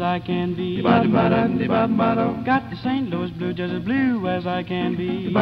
I can be. Got the St. Louis blue just as blue as I can be.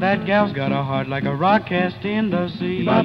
That gal's got a heart like a rock cast in the sea. Well,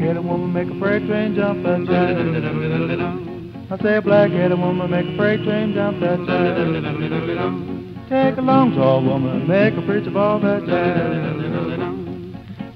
black-headed woman, make a freight train jump that jive. I say a black-headed woman make a freight train jump that jive. Take a long, tall woman, make a preacher ball that jive.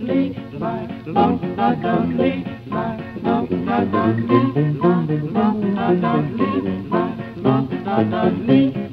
Lead like long, like dog, lead like long, like dog, lead like long, like dog, lead like long, like dog, lead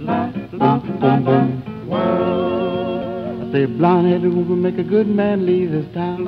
Say a blonde-headed woman make a good man leave this town.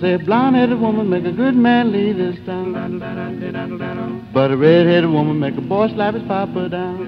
Say a blonde-headed woman make a good man leave this town. But a red-headed woman make a boy slap his papa down.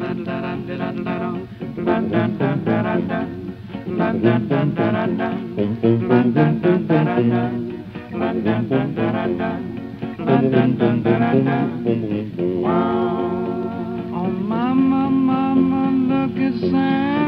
Oh, mama, mama, look at Sam.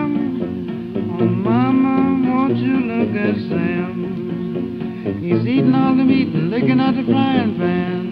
Sugar Sam. He's eating all the meat and licking out the frying pan.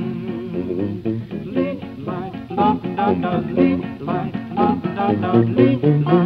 Lick, like, la, da, da, lick, like, la, da, da, lick, like.